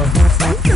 Uh-huh.